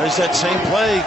There's that same play.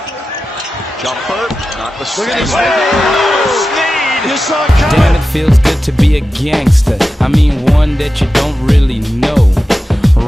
Jumper, not the Look at same. this. Oh, You saw coming. Damn, it feels good to be a gangster. I mean, one that you don't really know.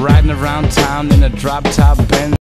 Riding around town in a drop top Benz.